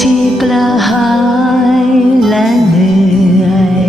ที่กระหายและเหนื่อย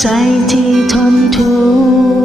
ใจที่ทนทุ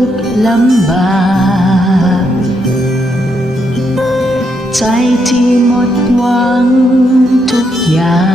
กข์ลำบาก ใจที่หมดหวังทุกอย่า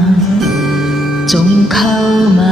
ง จงเข้ามา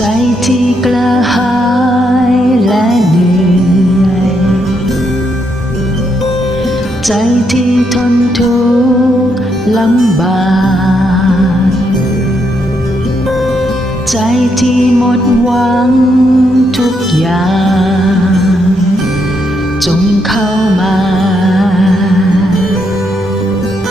ใจที่กระหายและเหนื่อยใจที่ทนทุกข์ลำบากใจที่หมดหวังทุกอย่าง จงเข้ามา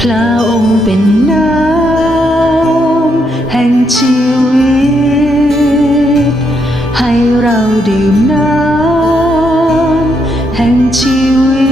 พระองค์เป็นน้ำ ชีวิต ให้เราดื่มน้ำแห่งชีวิ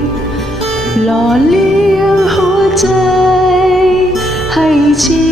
ต หล่อเลี้ยงหัวใจ ให้ชี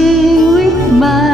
วิตใหม่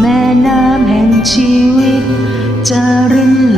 แม่น้ำแห่งชีวิตจะรินไหล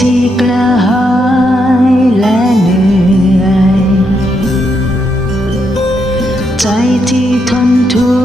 ที่กระหายและเหนื่อย ใจที่ทนทุ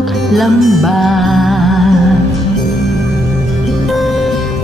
กข์ลำบาก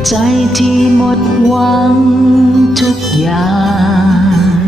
ใจที่หมดหวังทุกอย่าง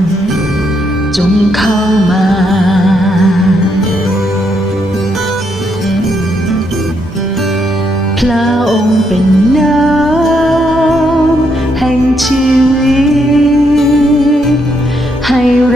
จงเข้ามาพระองค์เป็นน้ำ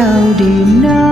เราดื่มน้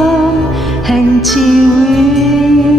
ำแห่งชีวิต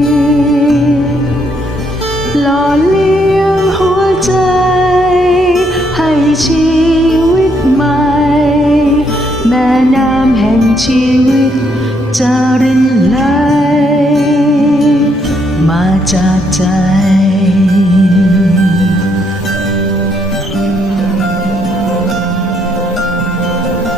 หล่อเลี้ยงหัวใจ ให้ชีวิตใหม่ แม่น้ำแห่งชีวิตจะรินไหลมาจากใจ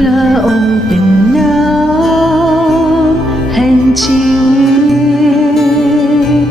พระองค์เป็นน้ำแห่งชีวิต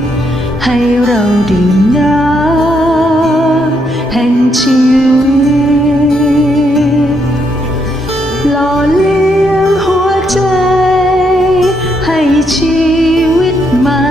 ให้เราดื่มน้ำแห่งชีวิต หล่อเลี้ยงหัวใจ ให้ชีวิตใหม่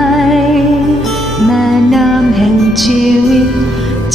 แม่น้ำแห่งชีวิต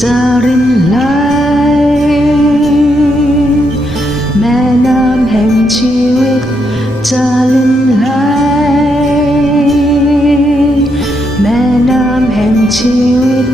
จะรินไหลแม่น้ำ แห่งชีวิตจะลินหายแม่น้ำแห่งชีวิต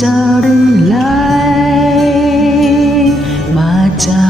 จะรินไหลมาจา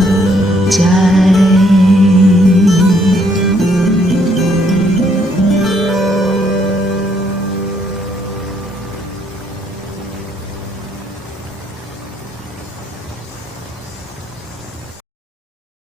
กใจ